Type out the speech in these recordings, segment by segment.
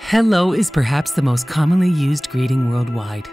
Hello is perhaps the most commonly used greeting worldwide.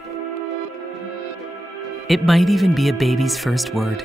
It might even be a baby's first word.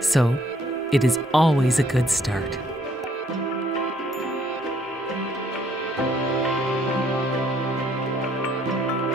So, it is always a good start.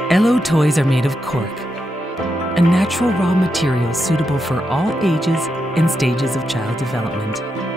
Elou toys are made of cork, a natural raw material suitable for all ages and stages of child development.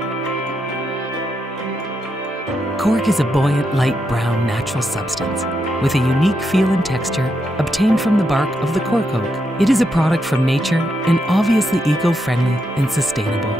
Cork is a buoyant light brown natural substance with a unique feel and texture obtained from the bark of the cork oak. It is a product from nature and obviously eco-friendly and sustainable.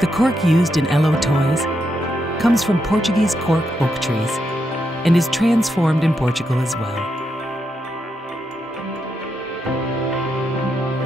The cork used in Elou toys comes from Portuguese cork oak trees and is transformed in Portugal as well.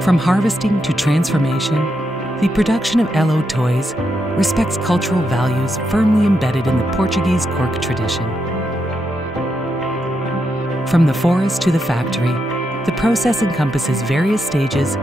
From harvesting to transformation, the production of Elou toys respects cultural values firmly embedded in the Portuguese cork tradition. From the forest to the factory, the process encompasses various stages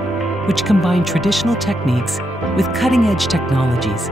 which combine traditional techniques with cutting edge technologies,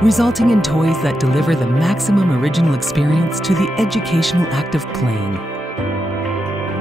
resulting in toys that deliver the maximum original experience to the educational act of playing.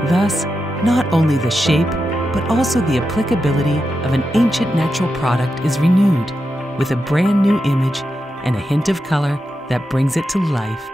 Thus, not only the shape, but also the applicability of an ancient natural product is renewed with a brand new image and a hint of color that brings it to life.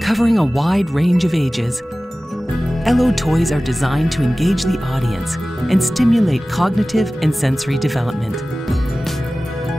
Covering a wide range of ages, Elou toys are designed to engage the audience and stimulate cognitive and sensory development.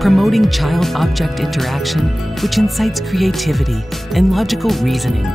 Promoting child object interaction, which incites creativity and logical reasoning.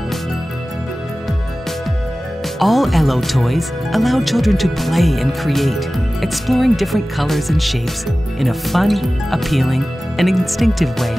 All Elou toys allow children to play and create, exploring different colors and shapes in a fun, appealing, and instinctive way.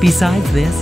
Besides this,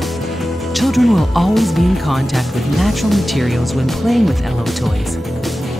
children will always be in contact with natural materials when playing with Elou toys,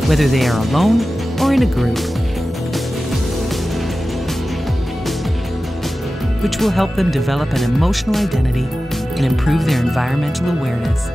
whether they are alone or in a group. Which will help them develop an emotional identity and improve their environmental awareness.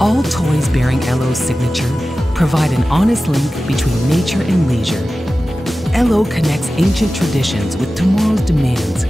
All toys bearing Elou's signature provide an honest link between nature and leisure. Elou connects ancient traditions with tomorrow's demands,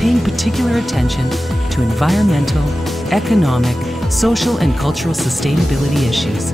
paying particular attention to environmental, economic, social, and cultural sustainability issues.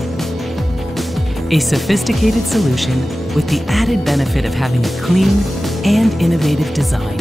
A sophisticated solution with the added benefit of having a clean and innovative design,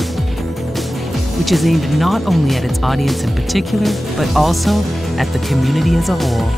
which is aimed not only at its audience in particular, but also at the community as a whole.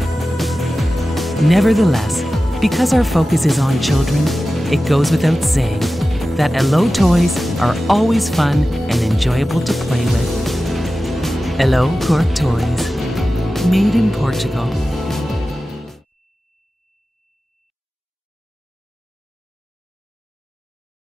Nevertheless, because our focus is on children, it goes without saying that Elou toys are always fun and enjoyable to play with. Elou Cork Toys, made in Portugal.